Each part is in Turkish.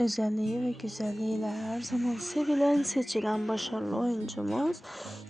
özelliği ve güzelliğiyle her zaman sevilen, seçilen başarılı oyuncumuz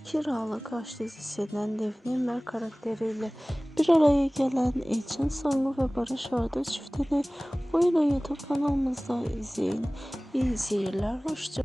Kiralık Aşk dizisinden Defne Ember karakteriyle bir araya gelen için Sangu ve Barış Arduç çiftini buyurun YouTube kanalımızda izleyin. İyi seyirler, hoşça